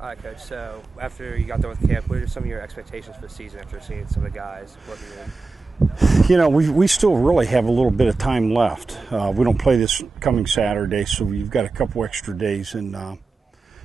All right, coach. So after you got done with camp, what are some of your expectations for the season after seeing some of the guys working in? You know, we, we still really have a little bit of time left. Uh, we don't play this coming Saturday, so we've got a couple extra days, and uh,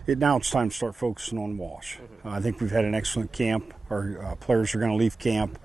it, now it's time to start focusing on Walsh. Uh, I think we've had an excellent camp. Our uh, players are going to leave camp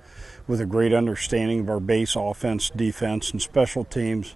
with a great understanding of our base offense, defense, and special teams.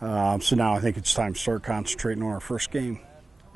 Uh, so now I think it's time to start concentrating on our first game.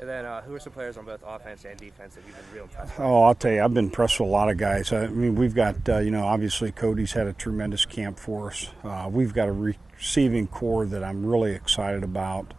And then, uh, who are some players on both offense and defense that you've been real impressed with? Oh, I'll tell you, I've been impressed with a lot of guys. I mean, we've got, uh, you know, obviously Cody's had a tremendous camp for us. Uh, we've got a receiving corps that I'm really excited about.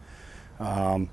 Um,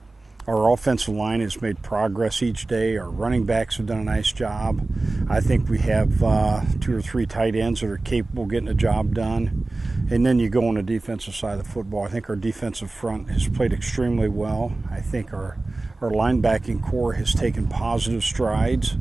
our offensive line has made progress each day. Our running backs have done a nice job. I think we have uh, two or three tight ends that are capable of getting the job done. And then you go on the defensive side of the football. I think our defensive front has played extremely well. I think our our linebacking corps has taken positive strides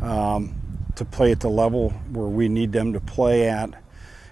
um, to play at the level where we need them to play at.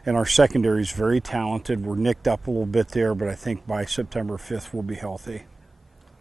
And our secondary is very talented. We're nicked up a little bit there, but I think by September 5th we'll be healthy.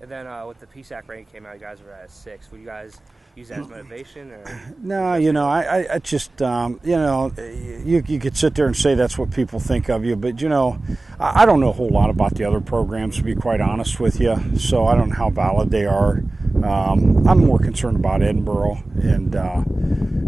And then uh, with the PSAC ranking came out, you guys were at six. Would you guys use that as motivation? Or? No, you know, I, I just, um, you know, you, you could sit there and say that's what people think of you, but, you know, I, I don't know a whole lot about the other programs, to be quite honest with you, so I don't know how valid they are. Um, I'm more concerned about Edinboro, and uh,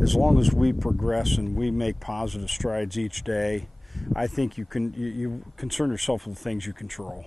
as long as we progress and we make positive strides each day, I think you can you, you concern yourself with the things you control.